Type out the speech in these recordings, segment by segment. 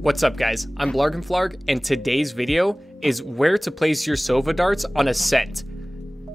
What's up guys, I'm Blarg N Flarg and today's video is where to place your Sova darts on Ascent.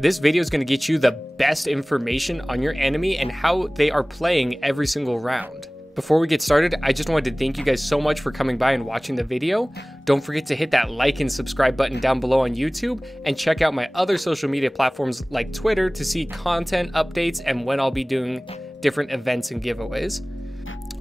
This video is going to get you the best information on your enemy and how they are playing every single round. Before we get started, I just wanted to thank you guys so much for coming by and watching the video. Don't forget to hit that like and subscribe button down below on YouTube and check out my other social media platforms like Twitter to see content updates and when I'll be doing different events and giveaways.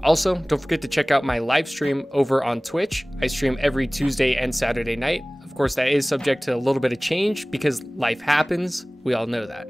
Also, don't forget to check out my live stream over on Twitch. I stream every Tuesday and Saturday night. Of course, that is subject to a little bit of change because life happens. We all know that.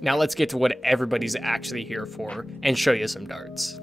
Now let's get to what everybody's actually here for and show you some darts.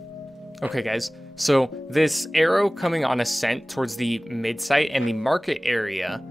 Okay guys, so this arrow coming on ascent towards the mid site and the market area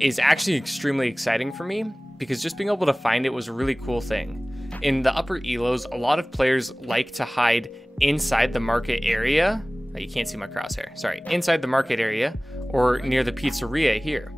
is actually extremely exciting for me because just being able to find it was a really cool thing. In the upper elos, a lot of players like to hide inside the market area. Oh, you can't see my crosshair. Sorry, inside the market area or near the pizzeria here.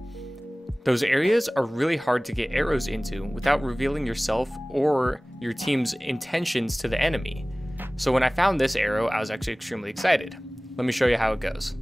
Those areas are really hard to get arrows into without revealing yourself or your team's intentions to the enemy. So when I found this arrow, I was actually extremely excited. Let me show you how it goes.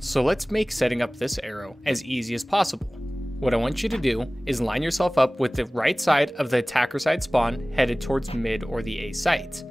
So let's make setting up this arrow as easy as possible. What I want you to do is line yourself up with the right side of the attacker side spawn headed towards mid or the A site.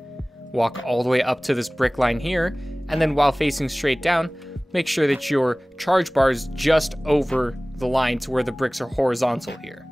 Walk all the way up to this brick line here, and then while facing straight down, make sure that your charge bar is just over the line to where the bricks are horizontal here.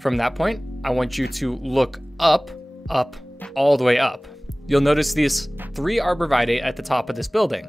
From that point, I want you to look up, up, all the way up. You'll notice these three arborvitae at the top of this building.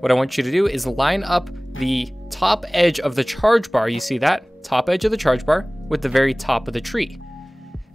What I want you to do is line up the top edge of the charge bar, you see that? top edge of the charge bar with the very top of the tree.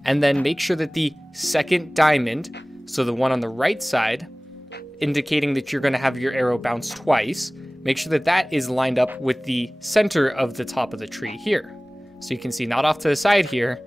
And then make sure that the second diamond, so the one on the right side, indicating that you're going to have your arrow bounce twice, make sure that that is lined up with the center of the top of the tree here. So you can see not off to the side here,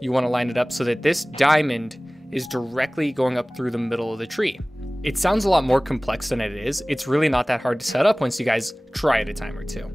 you want to line it up so that this diamond is directly going up through the middle of the tree. It sounds a lot more complex than it is. It's really not that hard to set up once you guys try it a time or two.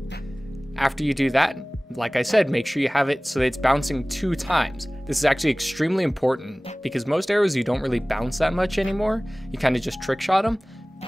After you do that, like I said, make sure you have it so that it's bouncing two times. This is actually extremely important because most arrows you don't really bounce that much anymore. You kind of just trick shot them,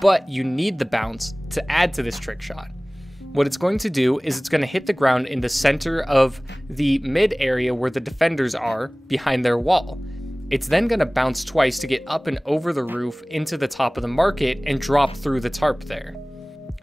but you need the bounce to add to this trick shot. What it's going to do is it's going to hit the ground in the center of the mid area where the defenders are behind their wall. It's then going to bounce twice to get up and over the roof into the top of the market and drop through the tarp there.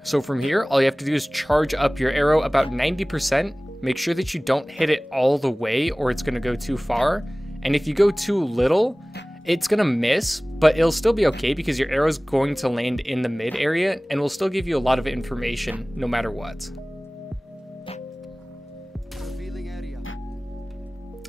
So from here, all you have to do is charge up your arrow about 90% Make sure that you don't hit it all the way or it's going to go too far. And if you go too little, it's going to miss, but it'll still be okay because your arrow is going to land in the mid area and will still give you a lot of information no matter what.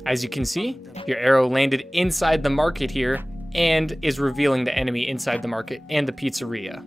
As you can see, your arrow landed inside the market here and is revealing the enemy inside the market and the pizzeria.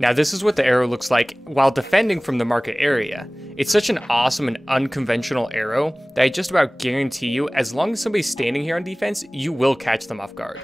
Now this is what the arrow looks like while defending from the market area. It's such an awesome and unconventional arrow that I just about guarantee you, as long as somebody's standing here on defense, you will catch them off guard.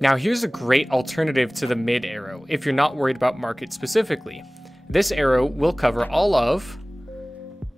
Now here's a great alternative to the mid arrow if you're not worried about market specifically. This arrow will cover all of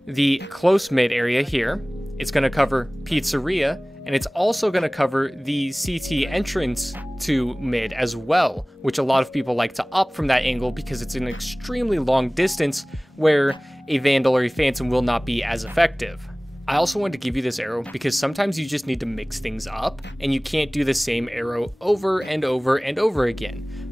the close mid area here. It's going to cover pizzeria and it's also going to cover the CT entrance to mid as well, which a lot of people like to opt from that angle because it's an extremely long distance where a Vandal or a Phantom will not be as effective. I also wanted to give you this arrow because sometimes you just need to mix things up and you can't do the same arrow over and over and over again.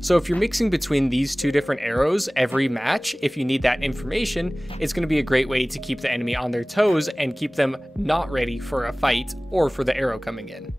So if you're mixing between these two different arrows every match, if you need that information, it's going to be a great way to keep the enemy on their toes and keep them not ready for a fight or for the arrow coming in.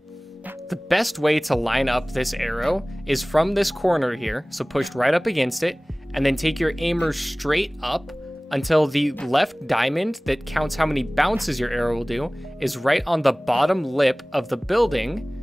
The best way to line up this arrow is from this corner here, so pushed right up against it, and then take your aimer straight up until the left diamond that counts how many bounces your arrow will do is right on the bottom lip of the building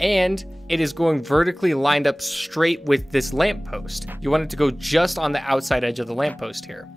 and it is going vertically lined up straight with this lamppost. You want it to go just on the outside edge of the lamppost here.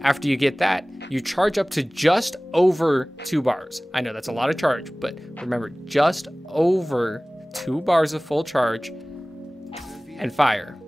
After you get that, you charge up to just over two bars. I know that's a lot of charge, but remember, just over two bars of full charge and fire.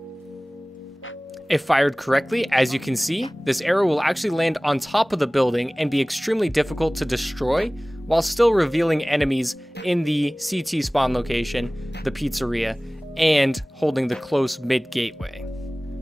If fired correctly, as you can see, this arrow will actually land on top of the building and be extremely difficult to destroy while still revealing enemies in the CT spawn location, the pizzeria, and holding the close mid gateway.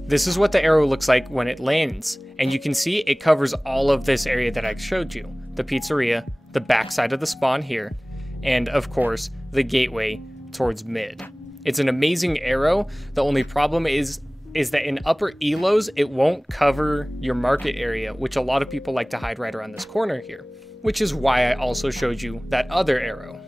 This is what the arrow looks like when it lands, and you can see it covers all of this area that I showed you. The pizzeria, the backside of the spawn here, and of course, the gateway towards mid. It's an amazing arrow. The only problem is is that in upper elos, it won't cover your market area, which a lot of people like to hide right around this corner here, which is why I also showed you that other arrow.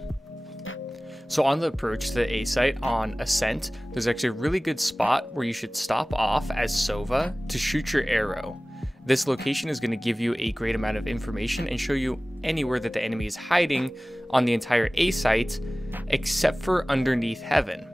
So on the approach to the A site on Ascent, there's actually a really good spot where you should stop off as Sova to shoot your arrow. This location is going to give you a great amount of information and show you anywhere that the enemy is hiding on the entire A site, except for underneath heaven.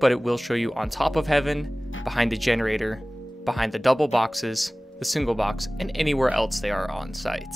But it will show you on top of heaven, behind the generator, behind the double boxes, the single box, and anywhere else they are on site.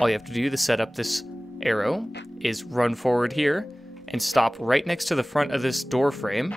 All you have to do to set up this arrow is run forward here, and stop right next to the front of this door frame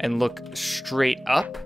and look straight up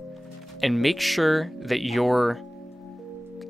and make sure that your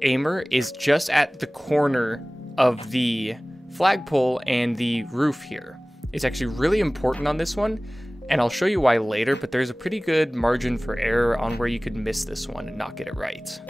aimer is just at the corner of the flagpole and the roof here. It's actually really important on this one, and I'll show you why later, but there's a pretty good margin for error on where you could miss this one and not get it right.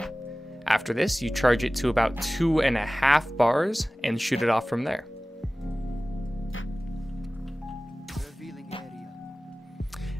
After this, you charge it to about two and a half bars and shoot it off from there.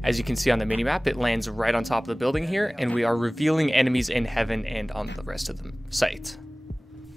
As you can see on the minimap, it lands right on top of the building here, and we are revealing enemies in heaven and on the rest of the site.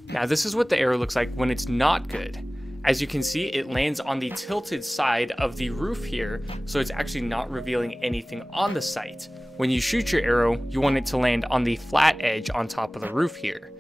Now this is what the arrow looks like when it's not good. As you can see, it lands on the tilted side of the roof here, so it's actually not revealing anything on the site. When you shoot your arrow, you want it to land on the flat edge on top of the roof here.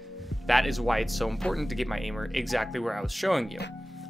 That is why it's so important to get my aimer exactly where I was showing you.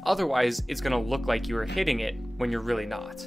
Otherwise, it's going to look like you are hitting it when you're really not.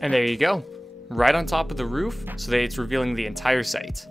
And there you go right on top of the roof so that it's revealing the entire site.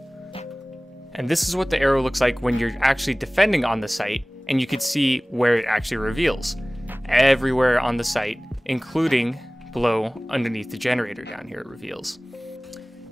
And this is what the arrow looks like when you're actually defending on the site and you can see where it actually reveals. Everywhere on the site, including below underneath the generator down here it reveals.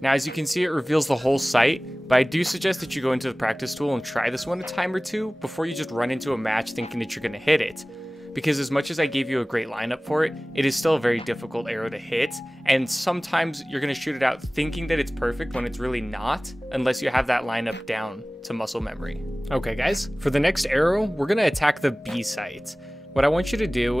Now as you can see it reveals the whole site, but I do suggest that you go into the practice tool and try this one a time or two before you just run into a match thinking that you're going to hit it because as much as I gave you a great lineup for it, it is still a very difficult arrow to hit, and sometimes you're going to shoot it out thinking that it's perfect when it's really not, unless you have that lineup down to muscle memory. Okay guys, for the next arrow, we're going to attack the B site. What I want you to do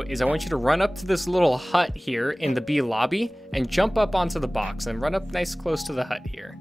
is I want you to run up to this little hut here in the B lobby and jump up onto the box and run up nice close to the hut here.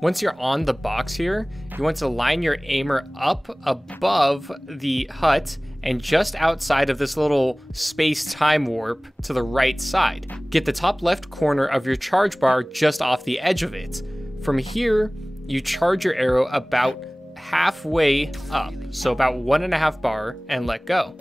Once you're on the box here, you want to line your aimer up above the hut and just outside of this little space-time warp to the right side. Get the top left corner of your charge bar just off the edge of it. From here, you charge your arrow about halfway up, so about one and a half bar, and let go.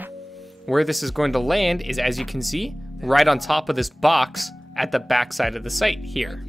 Where this is going to land is, as you can see, right on top of this box at the back side of the site here.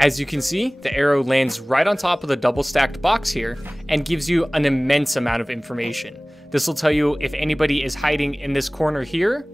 As you can see, the arrow lands right on top of the double stacked box here and gives you an immense amount of information. This will tell you if anybody is hiding in this corner here,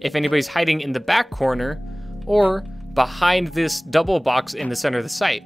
if anybody's hiding in the back corner, or behind this double box in the center of the site.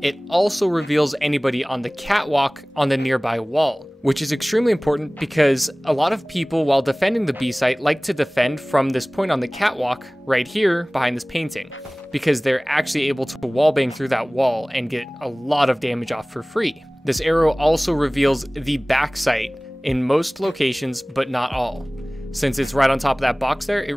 It also reveals anybody on the catwalk on the nearby wall, which is extremely important because a lot of people, while defending the B site, like to defend from this point on the catwalk right here behind this painting, because they're actually able to wallbang through that wall and get a lot of damage off for free. This arrow also reveals the back site in most locations, but not all. Since it's right on top of that box there, it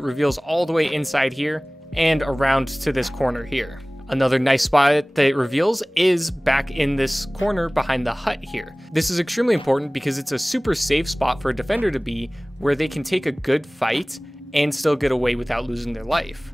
reveals all the way inside here and around to this corner here. Another nice spot that it reveals is back in this corner behind the hut here. This is extremely important because it's a super safe spot for a defender to be where they can take a good fight and still get away without losing their life.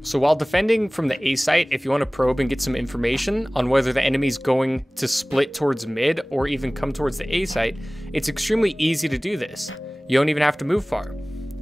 So while defending from the A site, if you want to probe and get some information on whether the enemy is going to split towards mid or even come towards the A site, it's extremely easy to do this. You don't even have to move far.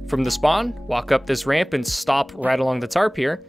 From the spawn, walk up this ramp and stop right along the tarp here,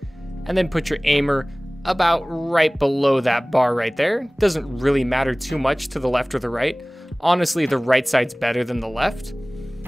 and then put your aimer about right below that bar right there. Doesn't really matter too much to the left or the right. Honestly, the right side's better than the left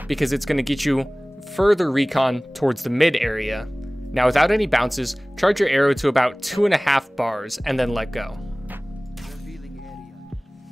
because it's going to get you further recon towards the mid area now without any bounces, charge your arrow to about two and a half bars and then let go.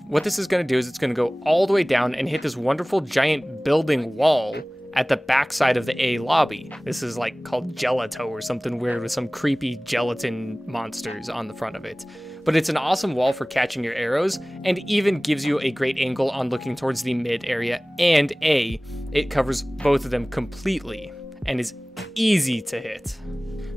What this is going to do is it's going to go all the way down and hit this wonderful giant building wall at the backside of the A lobby. This is like called Gelato or something weird with some creepy gelatin monsters on the front of it. But it's an awesome wall for catching your arrows and even gives you a great angle on looking towards the mid area and A. It covers both of them completely and is easy to hit.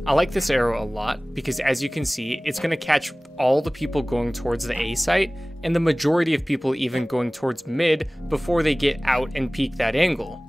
I like this arrow a lot because as you can see, it's going to catch all the people going towards the A site and the majority of people even going towards mid before they get out and peek that angle.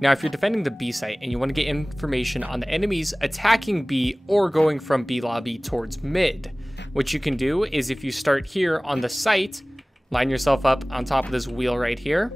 Now, if you're defending the B site and you want to get information on the enemies attacking B or going from B lobby towards mid, what you can do is if you start here on the site, line yourself up on top of this wheel right here,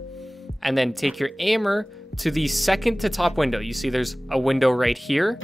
and then take your aimer to the second to top window. You see there's a window right here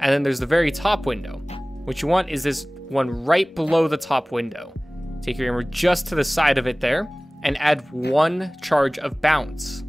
and then there's the very top window. What you want is this one right below the top window. Take your aimer just to the side of it there and add one charge of bounce.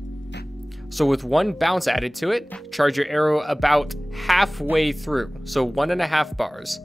So with one bounce added to it, charge your arrow about halfway through. So one and a half bars.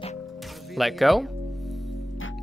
Let go.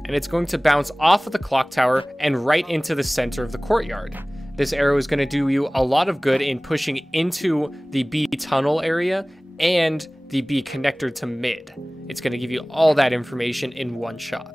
And it's going to bounce off of the clock tower and right into the center of the courtyard. This arrow is going to do you a lot of good in pushing into the B tunnel area and the B connector to mid. It's going to give you all that information in one shot.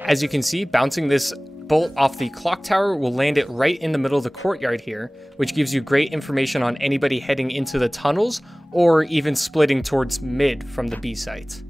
As you can see, bouncing this bolt off the clock tower will land it right in the middle of the courtyard here, which gives you great information on anybody heading into the tunnels or even splitting towards mid from the B site.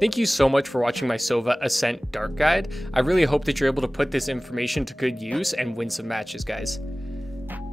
Thank you so much for watching my Sova Ascent Dart Guide. I really hope that you're able to put this information to good use and win some matches, guys.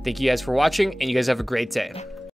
Thank you guys for watching, and you guys have a great day.